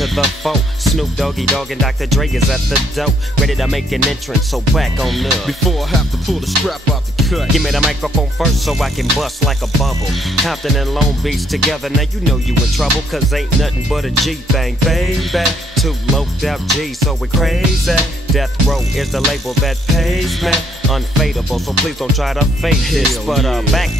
to the foe. Snoop Doggy Dogg and Dr. Dre is at the door, ready to make an entrance. So back on up. Before I have to pull the strap out the cut. Give me the microphone first so I can bust like a bubble. Compton and Long Beach together, now you know you in trouble, cause ain't nothing but a G thing, baby. Two loped out G, so we crazy. Death Row is the label that pays me. Unfadable, so please don't try to fake this. But uh, back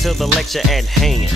to the lecture at hand.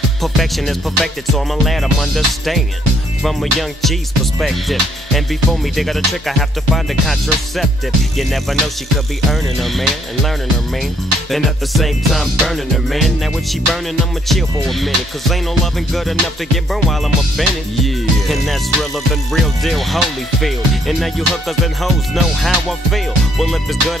Perfection is perfected, so I'ma let 'em understand. From a young G's perspective. And before me they got a trick, I have to find a contraceptive. You never know, she could be earning her man and learning her man. And at the same time, burning her man. Now, when she burning, I'ma chill for a minute. Cause ain't no loving good enough to get burned while I'm offended. Yeah. And that's realer than real deal, holy field. And now you hookers and hoes know how I feel. Well, if it's good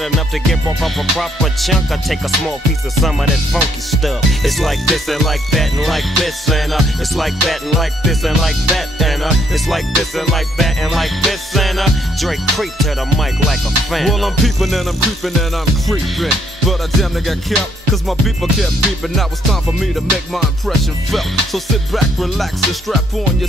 enough to get broke off a proper chunk, I take a small piece of some of that funky stuff. It's like this and like that and like this and uh, it's like that and like this and like that and uh, it's like this and like that and like this and uh, Drake creep to the mic like a fan. Well, I'm peeping and I'm creeping and I'm creeping. But I damn near got kept, cause my beeper kept beeping. Now it's time for me to make my impression felt. So sit back, relax, and strap on your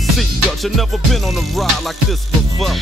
seatbelt. You've never been on a ride like this before.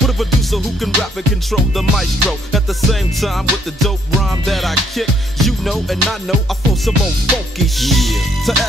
With a producer who can rap and control the maestro. At the same time, with the dope rhyme that I kick, you know and I know I flow some more funky shit.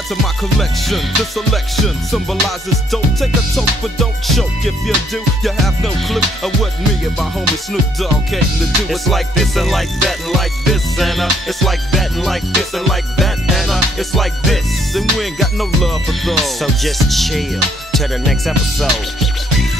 To my collection, The selection symbolizes dope. Take a toke, but don't choke. If you do, you have no clue of what me and my homie Snoop Dogg came to do. It's like this and like that and like this and uh, it's like that and like this and like that and uh, it's like this. and we ain't got no love for those. So just chill till the next episode.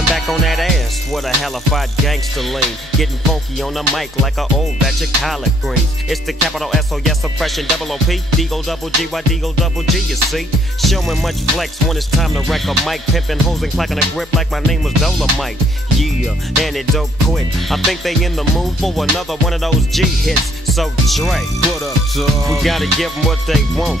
Back on that ass, what a hellified gangster lean. Getting funky on the mic like a old batch of collard greens. It's the capital S O yes suppression double O P. Deagle double G Y Deagle double G, you see. Showing much flex when it's time to wreck a mic. Pimping hoes and clacking a grip like my name was Dolomite. Yeah, and it don't quit. I think they in the mood for another one of those G hits. So Dre, What up, dog? we gotta give them what they want.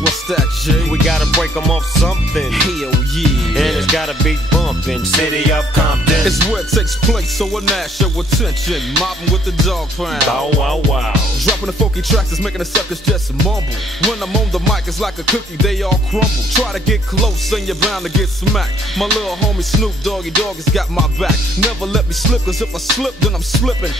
What's that, Jay? We gotta break them off something. Hell yeah. And it's gotta be bumping. City of Compton. It's where it takes place, so I nash your attention. Mobbing with the dog pound. Bow wow wow. Dropping the funky tracks is making the suckers just mumble. When I'm on the mic, it's like a cookie, they all crumble. Try to get close and you're bound to get smacked. My little homie Snoop Doggy Dogg has got my back. Never let me slip, cause if I slip, then I'm slipping.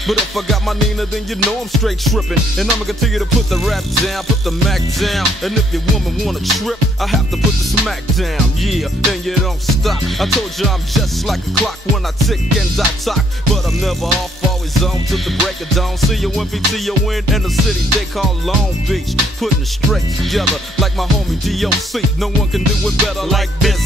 But if I got my Nina, then you know I'm straight tripping. And I'ma continue to put the rap down, put the Mac down. And if your woman wanna trip, I have to put the smack down. Yeah, then you don't stop. I told you I'm just like a clock when I tick and I talk. But I'm never off, always on till the break of dawn. See you when PTO in the city they call Long Beach. Putting it straight together like my homie DOC. No one can do it better like this,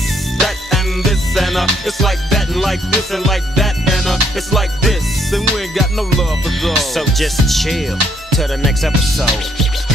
that, and this. And uh, it's like that and like this and like that. And uh, it's like this. And we ain't got no love for those. So just chill to the next episode.